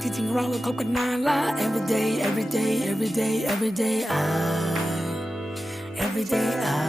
ที่จริงเราก็คบกันนานละ every day every day every day every day I every day I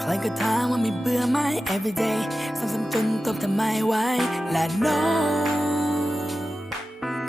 ใครก็ถามว่ามีเบื่อไหม every day ซ้ำๆจนตบทำไมไว้และ no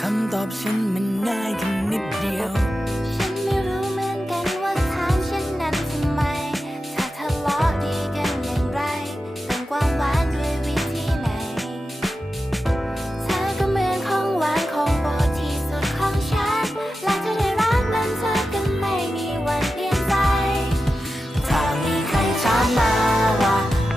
คำตอบฉันมันง่ายขนา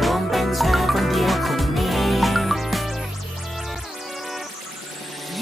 รวมเป็นเธอคนเดียวคนนี้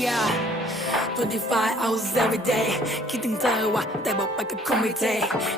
Yeah 25 hours every day คิดถึงเธอว่ะแต่บอกไปก็คงไม่เท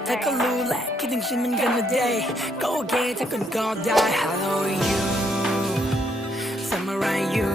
เธอก็รู้แหละ คิดถึงฉันมันกันนะดย์ก็โอเคถ้าคนก็ได้ Hello you Samurai you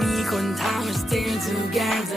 มีคนถาม We're staying together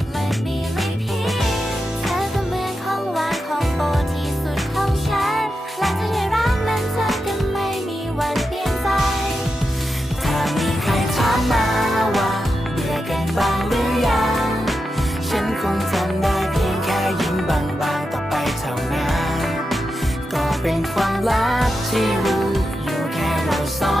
ความลับที่รู้อยู่แค่เราสอ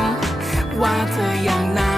ง ว่าเธออย่างนั้น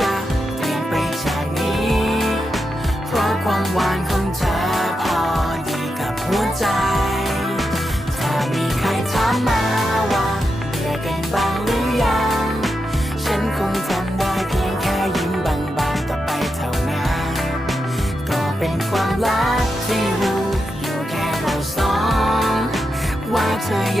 Every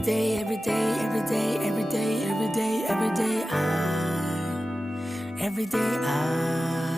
day every day every day every day every day every day I every day I